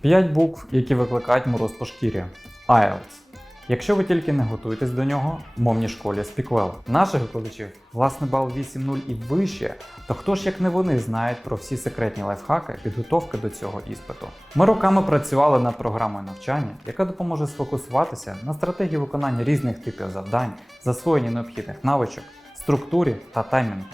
5 букв, які викликають мороз по шкірі. IELTS. Якщо ви тільки не готуєтесь до нього в мовній школі Speakwell. Наших викладачів власний бал 8.0 і вище, то хто ж як не вони знають про всі секретні лайфхаки підготовки до цього іспиту. Ми роками працювали над програмою навчання, яка допоможе сфокусуватися на стратегії виконання різних типів завдань, засвоєнні необхідних навичок, структурі та таймінгу.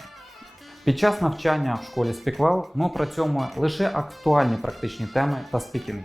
Під час навчання в школі Speakwell ми опрацьовуємо лише актуальні практичні теми та спікінги.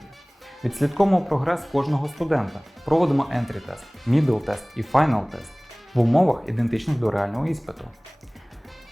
Відслідковуємо прогрес кожного студента, проводимо entry тест, middle тест і final тест в умовах, ідентичних до реального іспиту.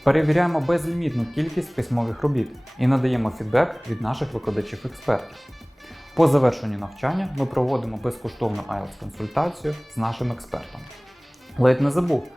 Перевіряємо безлімітну кількість письмових робіт і надаємо фідбек від наших викладачів-експертів. По завершенню навчання ми проводимо безкоштовну IELTS-консультацію з нашим експертом. Ледь не забув,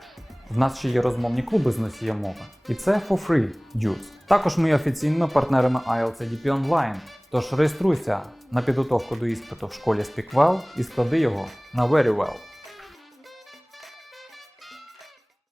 в нас ще є розмовні клуби з носієм мови, і це for free, dudes. Також ми є офіційними партнерами IELTS DP Online, тож реєструйся на підготовку до іспиту в школі Speakwell і склади його на Very Well.